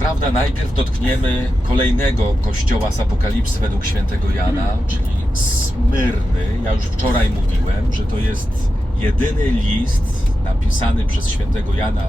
prawda, najpierw dotkniemy kolejnego kościoła z Apokalipsy według świętego Jana, czyli Smyrny. Ja już wczoraj mówiłem, że to jest jedyny list napisany przez świętego Jana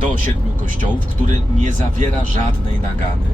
do siedmiu kościołów, który nie zawiera żadnej nagany,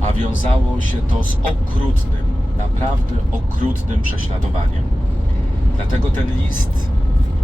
a wiązało się to z okrutnym, naprawdę okrutnym prześladowaniem. Dlatego ten list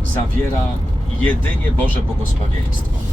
zawiera jedynie Boże błogosławieństwo.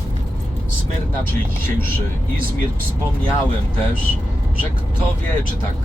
Smyrna, czyli dzisiejszy Izmir, wspomniałem też, że kto wie, czy tak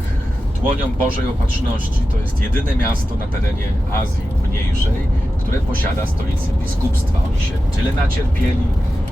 dłonią Bożej Opatrzności to jest jedyne miasto na terenie Azji Mniejszej, które posiada stolicę biskupstwa. Oni się tyle nacierpieli,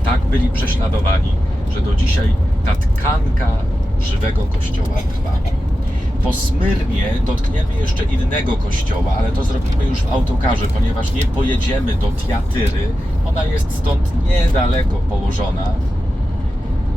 tak byli prześladowani, że do dzisiaj ta tkanka żywego kościoła trwa. Po Smyrnie dotkniemy jeszcze innego kościoła, ale to zrobimy już w autokarze, ponieważ nie pojedziemy do Tiatyry. Ona jest stąd niedaleko położona.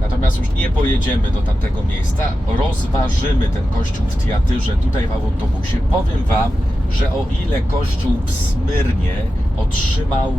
Natomiast już nie pojedziemy do tamtego miejsca. Rozważymy ten kościół w Tiatyrze tutaj w autobusie. Powiem Wam, że o ile kościół w Smyrnie otrzymał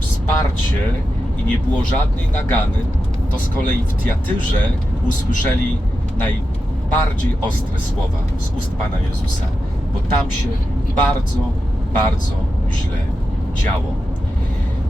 wsparcie i nie było żadnej nagany, to z kolei w Tiatyrze usłyszeli najbardziej ostre słowa z ust Pana Jezusa, bo tam się bardzo, bardzo źle działo.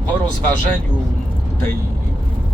Po rozważeniu tej,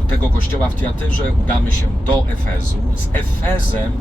tego kościoła w Tiatyrze udamy się do Efezu. Z Efezem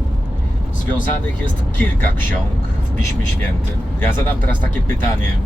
związanych jest kilka ksiąg w Piśmie Świętym. Ja zadam teraz takie pytanie,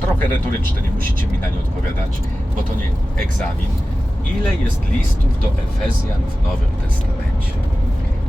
trochę retoryczne, nie musicie mi na nie odpowiadać, bo to nie egzamin. Ile jest listów do Efezjan w Nowym Testamencie?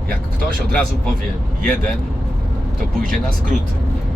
Jak ktoś od razu powie jeden, to pójdzie na skróty,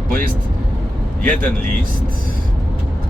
bo jest jeden list,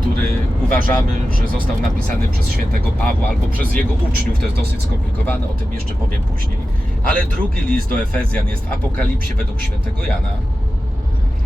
który uważamy, że został napisany przez świętego Pawła albo przez jego uczniów. To jest dosyć skomplikowane, o tym jeszcze powiem później. Ale drugi list do Efezjan jest w Apokalipsie według świętego Jana.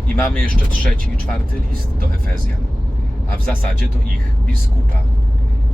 I mamy jeszcze trzeci i czwarty list do Efezjan, a w zasadzie do ich biskupa,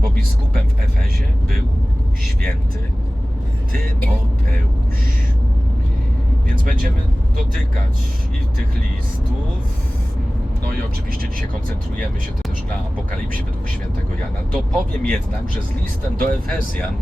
bo biskupem w Efezie był święty Tymoteusz. Więc będziemy dotykać i tych listów, no i oczywiście dzisiaj koncentrujemy się też na Apokalipsie według świętego Jana. Dopowiem jednak, że z listem do Efezjan,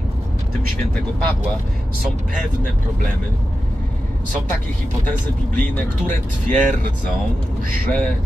tym świętego Pawła, są pewne problemy. Są takie hipotezy biblijne, które twierdzą, że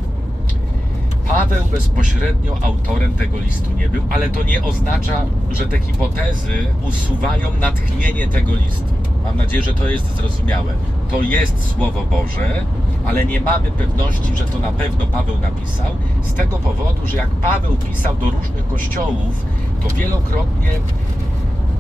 Paweł bezpośrednio autorem tego listu nie był, ale to nie oznacza, że te hipotezy usuwają natchnienie tego listu. Mam nadzieję, że to jest zrozumiałe. To jest Słowo Boże, ale nie mamy pewności, że to na pewno Paweł napisał, z tego powodu, że jak Paweł pisał do różnych kościołów, to wielokrotnie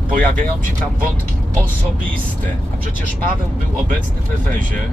pojawiają się tam wątki osobiste. A przecież Paweł był obecny w Efezie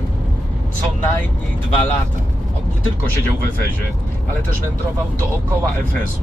co najmniej dwa lata. On nie tylko siedział w Efezie, ale też wędrował dookoła Efezu.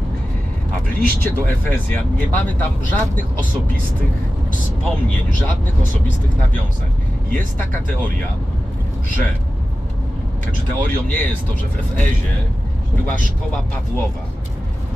A w liście do Efezjan nie mamy tam żadnych osobistych wspomnień, żadnych osobistych nawiązań. Jest taka teoria, że, znaczy teorią nie jest to, że w Efezie była szkoła Pawłowa,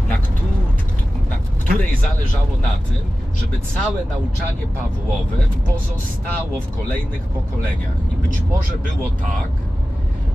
na, któ- na której zależało na tym, żeby całe nauczanie Pawłowe pozostało w kolejnych pokoleniach. I być może było tak,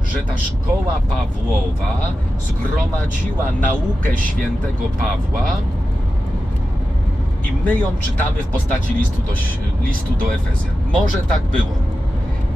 że ta szkoła Pawłowa zgromadziła naukę świętego Pawła i my ją czytamy w postaci listu do, listu do Efezjan. Może tak było.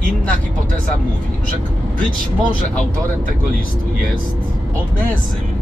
Inna hipoteza mówi, że być może autorem tego listu jest Onezym,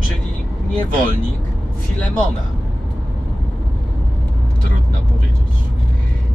czyli niewolnik Filemona. Trudno powiedzieć.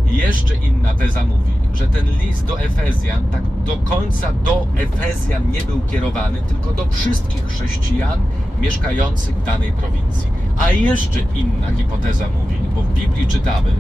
Jeszcze inna teza mówi, że ten list do Efezjan tak do końca do Efezjan nie był kierowany, tylko do wszystkich chrześcijan mieszkających w danej prowincji. A jeszcze inna hipoteza mówi, bo w Biblii czytamy,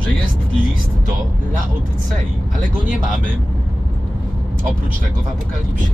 że jest list do Laodycei, ale go nie mamy oprócz tego w Apokalipsie.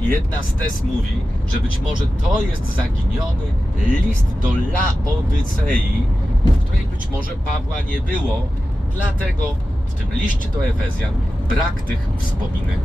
Jedna z tez mówi, że być może to jest zaginiony list do Laodycei, w której być może Pawła nie było, dlatego w tym liście do Efezjan brak tych wspominek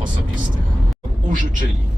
osobistych. Użyczyli.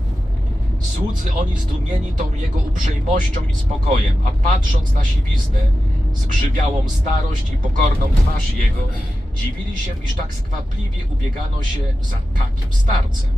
Słudzy oni zdumieni tą jego uprzejmością i spokojem, a patrząc na siwiznę, zgrzybiałą starość i pokorną twarz jego, dziwili się, iż tak skwapliwie ubiegano się za takim starcem.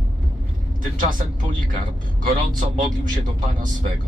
Tymczasem Polikarp gorąco modlił się do Pana swego,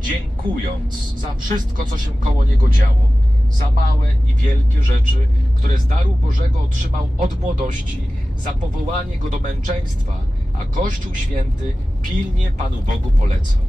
dziękując za wszystko, co się koło niego działo. Za małe i wielkie rzeczy, które z daru Bożego otrzymał od młodości, za powołanie go do męczeństwa, a Kościół Święty pilnie Panu Bogu polecał.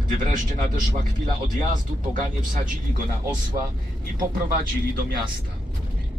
Gdy wreszcie nadeszła chwila odjazdu, poganie wsadzili go na osła i poprowadzili do miasta.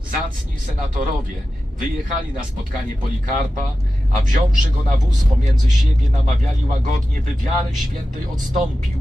Zacni senatorowie wyjechali na spotkanie Polikarpa, a wziąwszy go na wóz pomiędzy siebie, namawiali łagodnie, by wiary świętej odstąpił.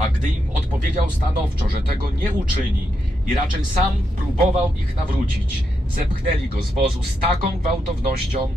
A gdy im odpowiedział stanowczo, że tego nie uczyni i raczej sam próbował ich nawrócić, zepchnęli go z wozu z taką gwałtownością,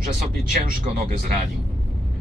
że sobie ciężko nogę zranił.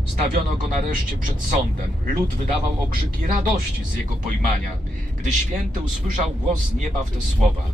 Stawiono go nareszcie przed sądem. Lud wydawał okrzyki radości z jego pojmania, gdy święty usłyszał głos z nieba w te słowa: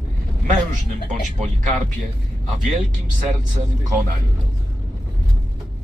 Mężnym bądź Polikarpie, a wielkim sercem konaj.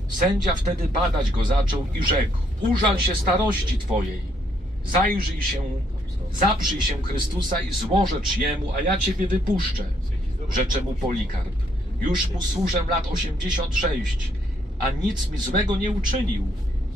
Sędzia wtedy badać go zaczął i rzekł: Użal się starości twojej, zajrzyj się, zaprzyj się Chrystusa i złożecz jemu, a ja ciebie wypuszczę. Rzecze mu Polikarp: Już mu służę lat osiemdziesiąt sześć, a nic mi złego nie uczynił.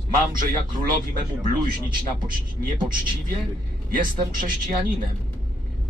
Mamże ja królowi memu bluźnić na poczci- niepoczciwie? Jestem chrześcijaninem.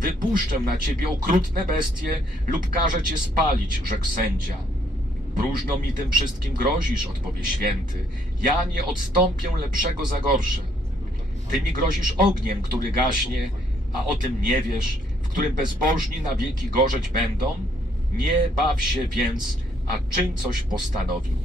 Wypuszczę na ciebie okrutne bestie lub każę cię spalić, rzekł sędzia. Próżno mi tym wszystkim grozisz, odpowie święty. Ja nie odstąpię lepszego za gorsze. Ty mi grozisz ogniem, który gaśnie, a o tym nie wiesz, w którym bezbożni na wieki gorzeć będą? Nie baw się więc, a czyń coś postanowił.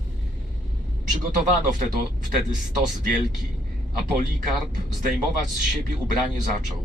Przygotowano wtedy, wtedy stos wielki, a Polikarp zdejmować z siebie ubranie zaczął.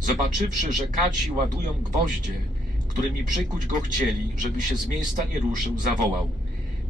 Zobaczywszy, że kaci ładują gwoździe, którymi przykuć go chcieli, żeby się z miejsca nie ruszył, zawołał: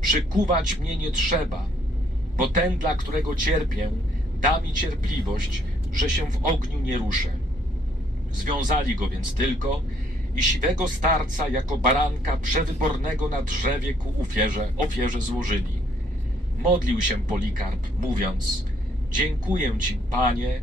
Przykuwać mnie nie trzeba, bo ten, dla którego cierpię, da mi cierpliwość, że się w ogniu nie ruszę. Związali go więc tylko i siwego starca jako baranka przewybornego na drzewie ku ofierze, ofierze złożyli. Modlił się Polikarp, mówiąc: Dziękuję ci, panie,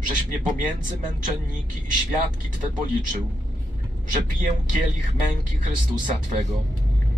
żeś mnie pomiędzy męczenniki i świadki twe policzył, że piję kielich męki Chrystusa twego,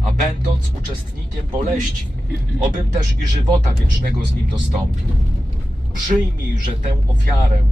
a będąc uczestnikiem boleści, obym też i żywota wiecznego z nim dostąpił. Przyjmij, że tę ofiarę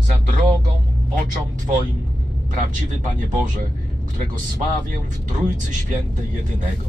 za drogą oczom Twoim, prawdziwy Panie Boże, którego sławię w Trójcy Świętej jedynego.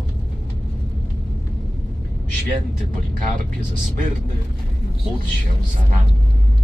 Święty Polikarpie ze Smyrny, módl się za nami.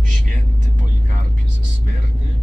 Święty Polikarpie ze Smyrny,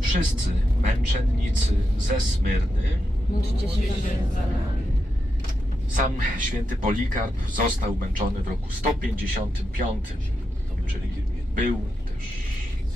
wszyscy męczennicy ze Smyrny, Módlcie się za nami. Sam święty Polikarp został męczony w roku 155, czyli był też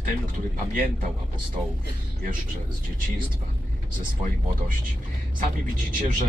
tym, który pamiętał apostołów jeszcze z dzieciństwa, ze swojej młodości. Sami widzicie, że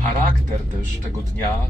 charakter też tego dnia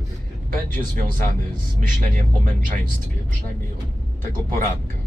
będzie związany z myśleniem o męczeństwie, przynajmniej od tego poranka.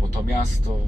Bo to miasto,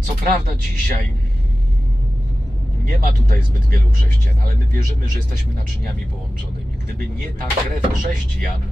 co prawda dzisiaj nie ma tutaj zbyt wielu chrześcijan, ale my wierzymy, że jesteśmy naczyniami połączonymi. Gdyby nie ta krew chrześcijan,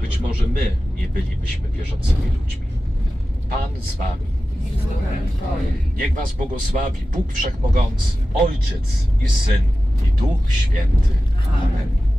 być może my nie bylibyśmy wierzącymi ludźmi. Pan z wami. Niech was błogosławi Bóg Wszechmogący, Ojciec i Syn i Duch Święty. Amen.